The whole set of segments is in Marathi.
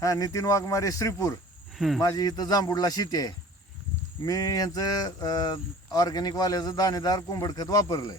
हा नितीन वाघमारे श्रीपूर. माझी इथं जांभूडला शेती आहे. मी यांचं ऑर्गॅनिक वाल्याचं दाणेदार कोंबड खत वापरलंय.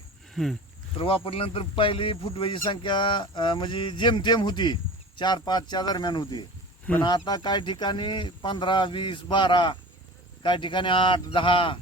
तर वापरल्यानंतर पहिली फुटव्याची संख्या म्हणजे जेमतेम होती. चार पाचच्या दरम्यान होती. पण आता काही ठिकाणी पंधरा वीस बारा काही ठिकाणी आठ दहा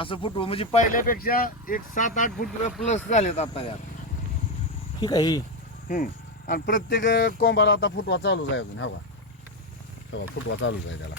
असं फुटवं. म्हणजे पहिल्यापेक्षा एक सात आठ फूट प्लस झालेत आता यात. ठीक आहे. आणि प्रत्येक कोंबाला आता फुटवा चालूच आहे अजून हवा हवा फुटवा चालूच आहे त्याला.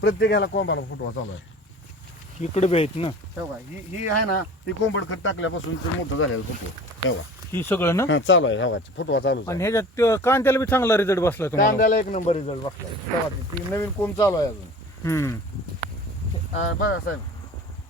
प्रत्येक ह्याला कोंबाला फुटवा चालू आहे. इकडे बी आहेत ना? तेव्हा ही ही आहे ना ती कोंबड खत टाकल्यापासून ते मोठं झालेलं फुटवं. तेव्हा ही सगळं ना? हा, चालू आहे हवाची फुटवा चालू आणि ह्याच्यात कांद्याला बी चांगला रिझल्ट बसला तुम्हाला? कांद्याला एक नंबर रिझल्ट बसला तेव्हा ती ती नवीन कोंब चालू आहे अजून. हम्म. आ, बघा साहेब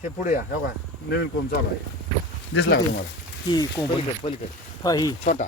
हे पुढे या हे बघा नवीन कोंब चालू आहे. दिसला का तुम्हाला? ही कोंबडी पलीकडे पलीकडे. हा ही. छोटा.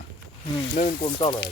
नवीन कोंब चालू आहे.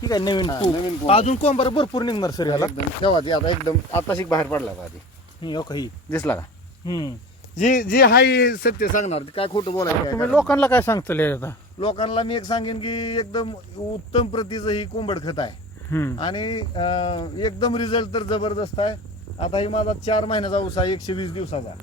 ठीक आहे नवीन हा, कोंब. नवीन कोंब. अजून कोंबार भरपूर निघणार सर याला एकदम तेव्हा ती आता एकदम आताशी बाहेर पडला का आधी हो दिसला का हम्म. जी जी हाय सत्य सांगणार काय खोटं बोलायचं काय तुम्ही. लोकांना काय सांगताल आता लोकांना मी एक सांगेन की एकदम उत्तम प्रतीचं ही कोंबड खत आहे हम्म. आणि अं, एकदम रिझल्ट तर जबरदस्त आहे आता ही माझा चार महिन्याचा ऊस आहे एकशे वीस दिवसाचा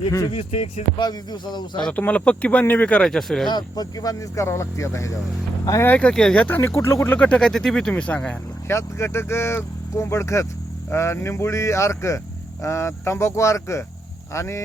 एकशे वीस ते एकशे बावीस दिवसाचा ऊस आता आहे तुम्हाला पक्की बांधणी बी करायची असेल हा पक्की बांधणीच करावं लागते आता ह्याच्यावर. आणि ऐका की ह्यात आणि कुठलं कुठलं घटक आहे ते बी तुम्ही सांगा यांना. ह्यात घटक अं, कोंबड खत अं, निंबोळी अर्क अं, तंबाखू अर्क आणि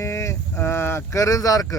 करंज अर्क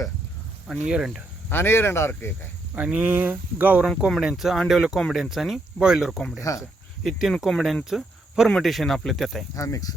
आणि एरंड. आणि एरंड अर्क एक आहे. आणि गावरान कोंबड्यांचं अंड्यावल्या कोंबड्यांचं आणि बॉयलर कोंबड्यांचं. हे तीन कोंबड्यांचं फर्मेटेशन आपलं त्यात आहे. हा मिक्स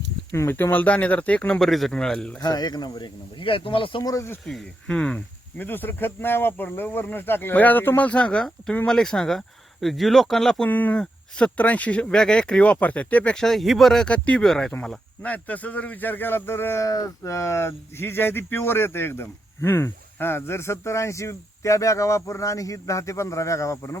तुम्हाला दाणेदारचा एक नंबर रिझल्ट मिळालेला हा. एक नंबर एक नंबर ही काय तुम्हाला समोरच दिसतोय. हम्म. मी दुसरं खत नाही वापरलं वरणच टाकलं. आता तुम्हाला सांगा तुम्ही मला एक सांगा जी लोकांना आपण सत्तर ऐंशी बॅगा एकरी वापरतात त्यापेक्षा ही बरं आहे का ती बरं आहे तुम्हाला? नाही तसं जर विचार केला तर अं, ही जी आहे ती प्युअर येते एकदम. हम्म. हा जर सत्तर ऐंशी त्या बॅगा वापरणं आणि ही दहा ते पंधरा बॅगा वापरणं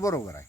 बरोबर आहे.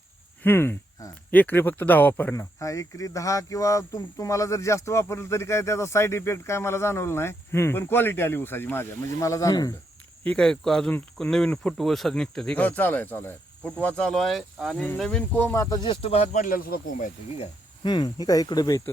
हम्म. हा. एकरी फक्त दहा वापरणं हा एकरी दहा किंवा तुम तुम्हाला जर जास्त वापरलं तरी काय त्याचा साईड इफेक्ट काय मला जाणवलं नाही. हम्म. पण क्वालिटी आली उसाची माझ्या म्हणजे मला जाणवलं. ही काय अजून नवीन फुटवं सद निघतात ही हो काय चालू आहे चालू आहे. फुटवा चालू आहे आणि नवीन कोंब आता ज्येष्ठ बाहेर पडलेला सुद्धा कोंब आहे ते, ठीक आहे. हम्म. ही काय इकडे बेत